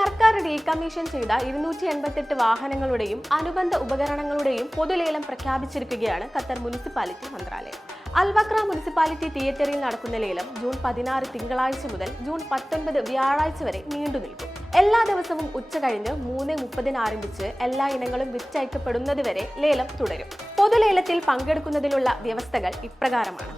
സർക്കാർ ഡീകമ്മീഷൻ ചെയ്ത ഇരുന്നൂറ്റി എൺപത്തെട്ട് വാഹനങ്ങളുടെയും അനുബന്ധ ഉപകരണങ്ങളുടെയും പൊതുലേലം പ്രഖ്യാപിച്ചിരിക്കുകയാണ് ഖത്തർ മുനിസിപ്പാലിറ്റി മന്ത്രാലയം. അൽവക്ര മുനിസിപ്പാലിറ്റി തിയേറ്ററിൽ നടക്കുന്ന ലേലം ജൂൺ പതിനാറ് തിങ്കളാഴ്ച മുതൽ ജൂൺ പത്തൊൻപത് വ്യാഴാഴ്ച വരെ നീണ്ടു നിൽക്കും. എല്ലാ ദിവസവും ഉച്ച കഴിഞ്ഞ് മൂന്ന് മുപ്പതിന് ആരംഭിച്ച് എല്ലാ ഇനങ്ങളും വിറ്റയക്കപ്പെടുന്നതുവരെ ലേലം തുടരും. പൊതുലേലത്തിൽ പങ്കെടുക്കുന്നതിനുള്ള വ്യവസ്ഥകൾ ഇപ്രകാരമാണ്.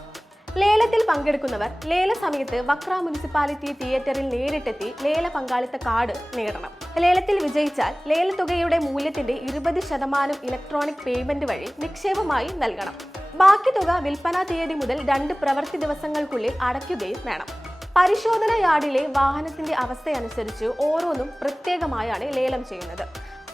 ലേലത്തിൽ പങ്കെടുക്കുന്നവർ ലേല സമയത്ത് വക്ര മുനിസിപ്പാലിറ്റി തിയേറ്ററിൽ നേരിട്ടെത്തി ലേല പങ്കാളിത്ത കാർഡ് നേടണം. ലേലത്തിൽ വിജയിച്ചാൽ ലേലത്തുകയുടെ മൂല്യത്തിന്റെ ഇരുപത് ശതമാനം ഇലക്ട്രോണിക് പേയ്മെന്റ് വഴി നിക്ഷേപമായി നൽകണം. ബാക്കി തുക വിൽപ്പന തീയതി മുതൽ രണ്ട് പ്രവൃത്തി ദിവസങ്ങൾക്കുള്ളിൽ അടയ്ക്കുകയും വേണം. പരിശോധന യാർഡിലെ വാഹനത്തിന്റെ അവസ്ഥയനുസരിച്ച് ഓരോന്നും പ്രത്യേകമായാണ് ലേലം ചെയ്യുന്നത്.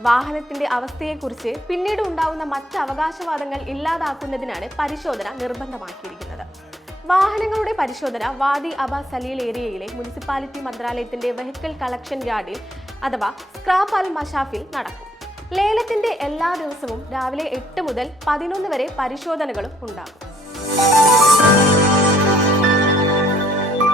വാഹനത്തിന്റെ അവസ്ഥയെക്കുറിച്ച് പിന്നീട് ഉണ്ടാവുന്ന മറ്റ് അവകാശവാദങ്ങൾ ഇല്ലാതാക്കുന്നതിനാണ് പരിശോധന നിർബന്ധമാക്കിയിരിക്കുന്നത്. വാഹനങ്ങളുടെ പരിശോധന വാദി അബ സലീൽ ഏരിയയിലെ മുനിസിപ്പാലിറ്റി മന്ത്രാലയത്തിന്റെ വെഹിക്കിൾ കളക്ഷൻ യാർഡിൽ അഥവാ സ്ക്രാപ്പ് അൽ മഷാഫിൽ നടക്കും. ലേലത്തിന്റെ എല്ലാ ദിവസവും രാവിലെ എട്ട് മുതൽ പതിനൊന്ന് വരെ പരിശോധനകളും ഉണ്ടാകും.